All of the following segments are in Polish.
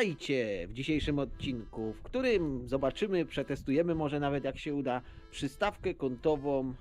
Witajcie w dzisiejszym odcinku, w którym zobaczymy, przetestujemy może nawet jak się uda przystawkę kątową,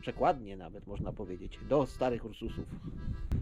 przekładnie nawet można powiedzieć, do starych Ursusów.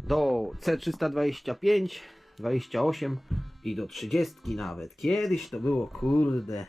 Do C325, 28 i do 30 nawet. Kiedyś to było kurde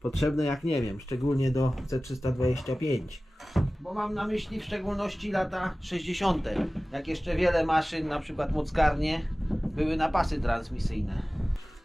potrzebne jak nie wiem, szczególnie do C325. Bo mam na myśli w szczególności lata 60. Jak jeszcze wiele maszyn, na przykład mockarnie, były na pasy transmisyjne.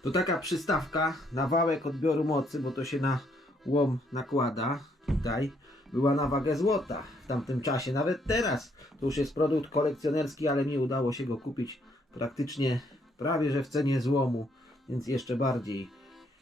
To taka przystawka na wałek odbioru mocy, bo to się na łom nakłada. Tutaj była na wagę złota w tamtym czasie. Nawet teraz to już jest produkt kolekcjonerski, ale mi udało się go kupić praktycznie prawie że w cenie złomu, więc jeszcze bardziej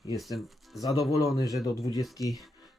jestem zadowolony, że do 20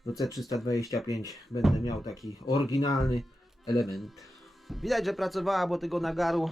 do C325 będę miał taki oryginalny element. Widać, że pracowała, bo tego nagaru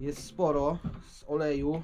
jest sporo z oleju.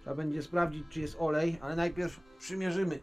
Trzeba będzie sprawdzić, czy jest olej, ale najpierw przymierzymy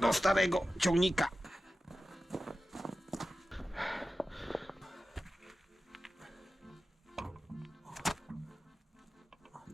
do starego ciągnika.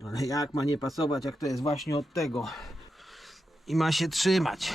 Ale jak ma nie pasować, jak to jest właśnie od tego i ma się trzymać.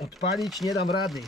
Odpalić nie dam rady.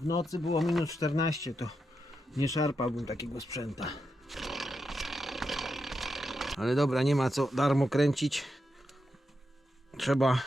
W nocy było minus 14, to nie szarpałbym takiego sprzęta. Ale dobra, nie ma co darmo kręcić. Trzeba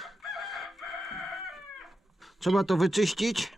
Trzeba to wyczyścić.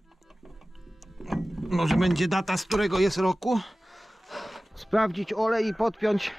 Może będzie data, z którego jest roku. Sprawdzić olej i podpiąć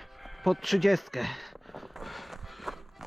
pod 30.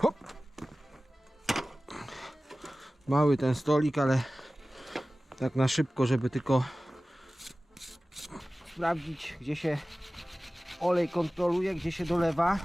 Hop. Mały ten stolik, ale tak na szybko, żeby tylko sprawdzić, gdzie się olej kontroluje, gdzie się dolewa.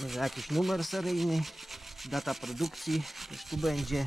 Może jakiś numer seryjny, data produkcji też tu będzie.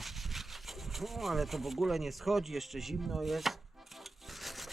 No, ale to w ogóle nie schodzi, jeszcze zimno jest.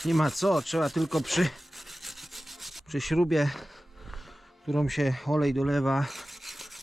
Nie ma co, trzeba tylko przy, przy śrubie, którą się olej dolewa,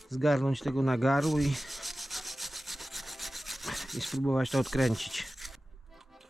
zgarnąć tego nagaru i, i spróbować to odkręcić.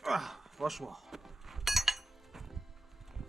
Ach, poszło.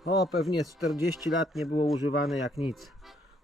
O, pewnie z 40 lat nie było używane jak nic.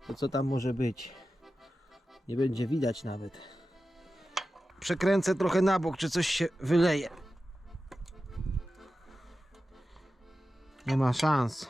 To co tam może być? Nie będzie widać nawet. Przekręcę trochę na bok, czy coś się wyleje. Nie ma szans.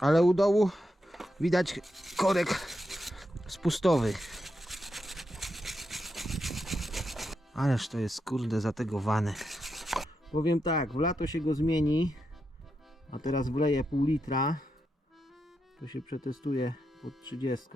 Ale u dołu widać korek spustowy. Ależ to jest kurde zategowane. Powiem tak, w lato się go zmieni, a teraz wleję pół litra. To się przetestuje pod 30.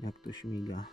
Jak to śmiga.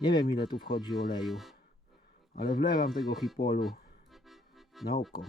Nie wiem ile tu wchodzi oleju, ale wlewam tego hipolu na oko.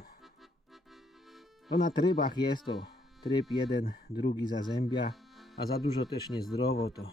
To na trybach jest to tryb jeden, drugi zazębia, a za dużo też niezdrowo to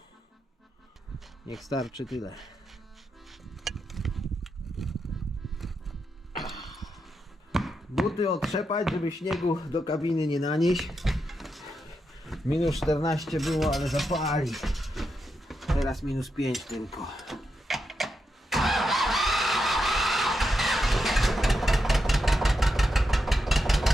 niech starczy tyle. Buty otrzepać, żeby śniegu do kabiny nie nanieść. Minus 14 było, ale zapali. Teraz minus 5 tylko.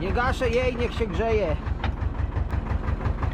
Nie gaszę jej, niech się grzeje.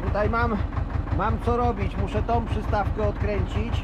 Tutaj mam, mam co robić. Muszę tą przystawkę odkręcić.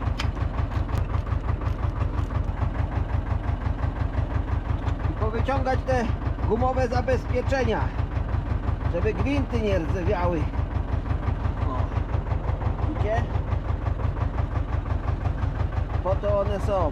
Powyciągać te gumowe zabezpieczenia, żeby gwinty nie rdzewiały. O. Widzicie? Po to one są.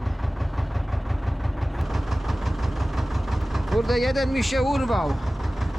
Kurde, jeden mi się urwał.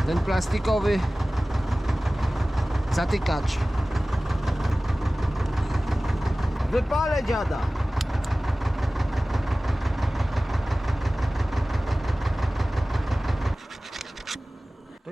Ten plastikowy zatykacz. Wypalę dziada.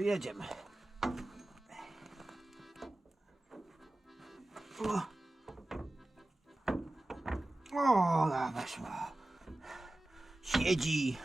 Jedziemy. O, o no weszło. Siedzi.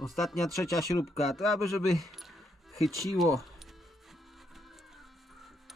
Ostatnia trzecia śrubka, to aby żeby chyciło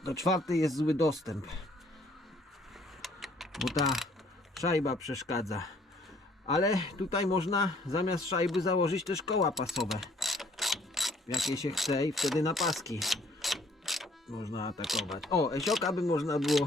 Do czwartej jest zły dostęp. Bo ta szajba przeszkadza. Ale tutaj można zamiast szajby założyć też koła pasowe. Jakie się chce i wtedy na paski można atakować. O, esioka by można było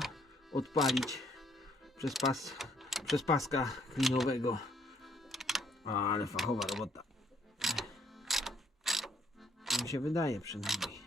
odpalić przez pas, przez paska klinowego. Ale fachowa robota. Mi się wydaje przynajmniej.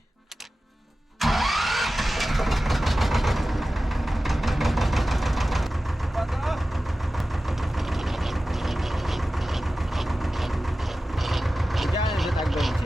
Wiedziałem, że tak będzie.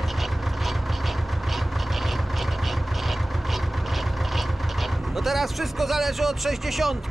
No teraz wszystko zależy od 60.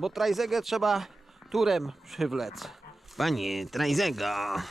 Bo trajzegę trzeba turem przywlec. Panie, trajzega.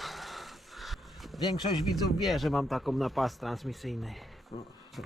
Większość widzów wie, że mam taką na pas transmisyjny. O,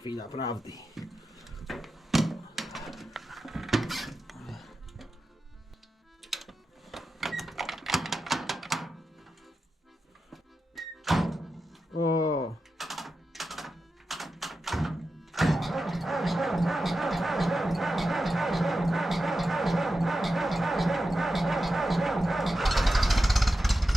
chwila prawdy. O,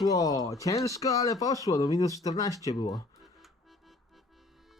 Poszło! Ciężko, ale poszło. Do minus 14 było.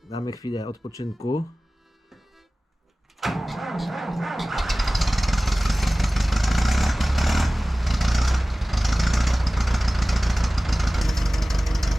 Damy chwilę odpoczynku.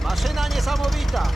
Maszyna niesamowita!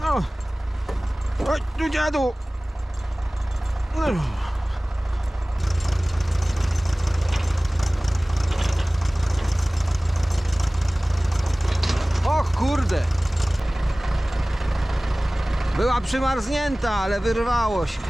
No! Chodź tu dziadu! Była przymarznięta, ale wyrwało się.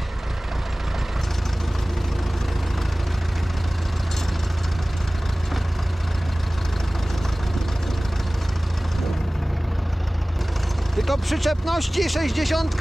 Tylko przyczepności 60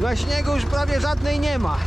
na śniegu już prawie żadnej nie ma.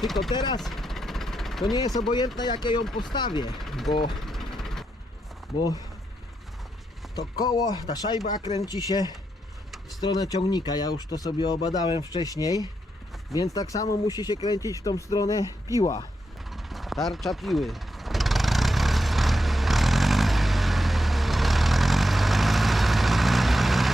Tylko teraz to nie jest obojętne jak ja ją postawię, bo, bo to koło, ta szajba kręci się w stronę ciągnika. Ja już to sobie obadałem wcześniej, więc tak samo musi się kręcić w tą stronę piła, tarcza piły.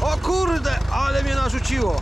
O kurde, ale mnie narzuciło.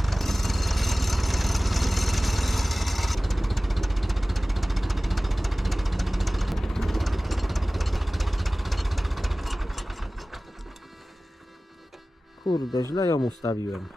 Kurde, źle ją ustawiłem.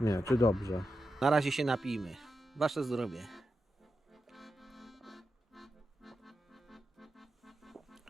Nie, czy dobrze? Na razie się napijmy. Wasze zdrowie.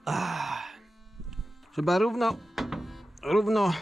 Ah. Trzeba równo, równo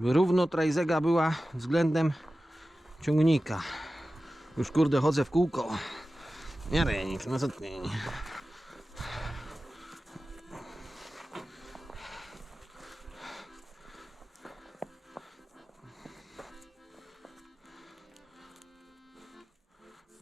równo trajzega była względem ciągnika. Już kurde chodzę w kółko. Jarek, no co ty?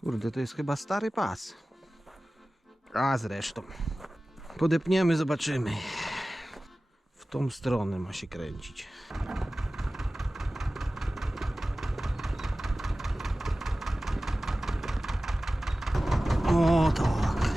Kurde, to jest chyba stary pas. A zresztą. Podepniemy, zobaczymy. W tą stronę ma się kręcić. O tak.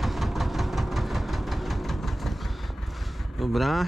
Dobra.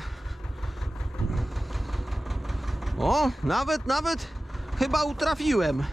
O, nawet, nawet chyba utrafiłem.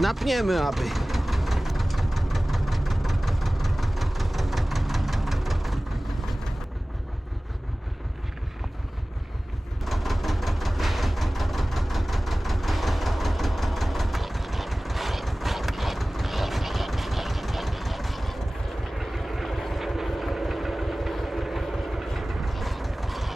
Napniemy, aby.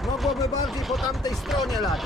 Mogłoby bardziej po tamtej stronie latać.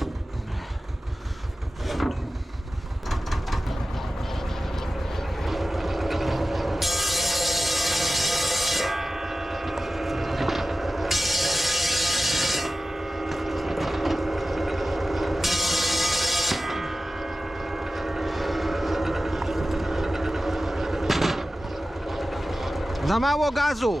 Za mało gazu!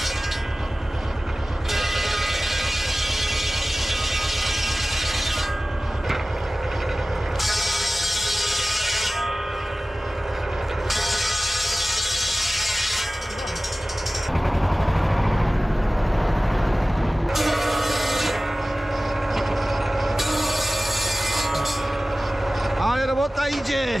Robota idzie!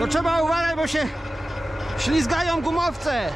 To trzeba uważać, bo się ślizgają gumowce!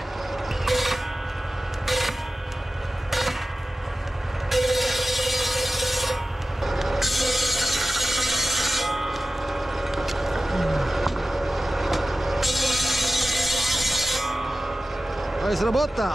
To jest robota!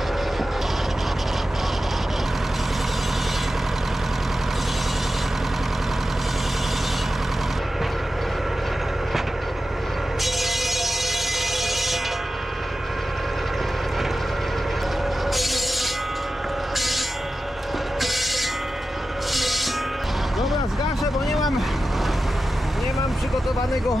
Przygotowanego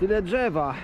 tyle drzewa.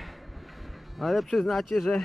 Ale przyznacie, że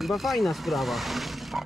chyba fajna sprawa.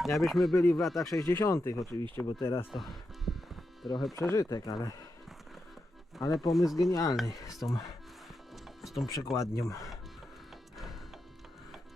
Jakbyśmy byli w latach 60. oczywiście, bo teraz to trochę przeżytek, ale ale pomysł genialny z tą z tą przekładnią.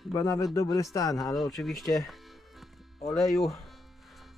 Chyba nawet dobry stan, ale oczywiście oleju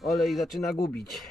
olej zaczyna gubić.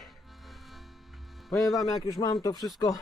Powiem wam, jak już mam to wszystko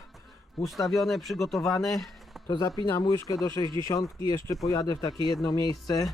ustawione, przygotowane, to zapinam łyżkę do 60. Jeszcze pojadę w takie jedno miejsce,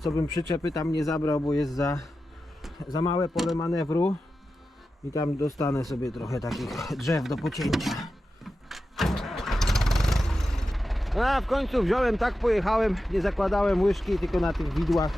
co bym przyczepy tam nie zabrał, bo jest za, za małe pole manewru. I tam dostanę sobie trochę takich drzew do pocięcia. A w końcu wziąłem, tak pojechałem, nie zakładałem łyżki, tylko na tych widłach.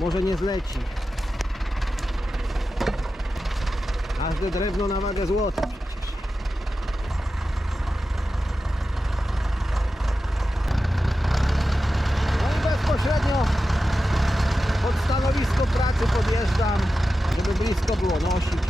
Może nie zleci. Każde drewno na wagę złota. No i bezpośrednio stanowisko pracy podjeżdżam, żeby blisko było nosić.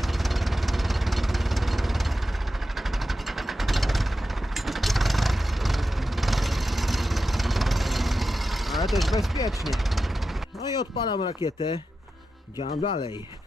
Ale też bezpiecznie. No i odpalam rakietę. Działam dalej.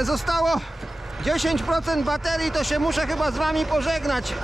Ale zostało 10% baterii, to się muszę chyba z wami pożegnać.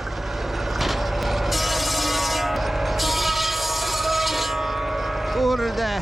Kurde.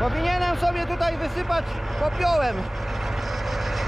Powinienem sobie tutaj wysypać popiołem.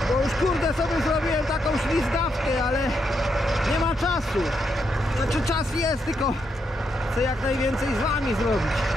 Bo już kurde sobie zrobiłem taką ślizgawkę, ale nie ma czasu. Znaczy czas jest, tylko chcę jak najwięcej z wami zrobić.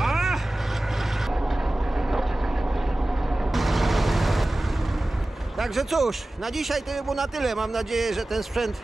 A! Także cóż, na dzisiaj to by było na tyle. Mam nadzieję, że ten sprzęt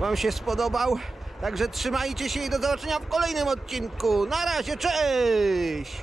Wam się spodobał. Także trzymajcie się i do zobaczenia w kolejnym odcinku. Na razie, cześć!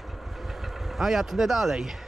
A ja tnę dalej.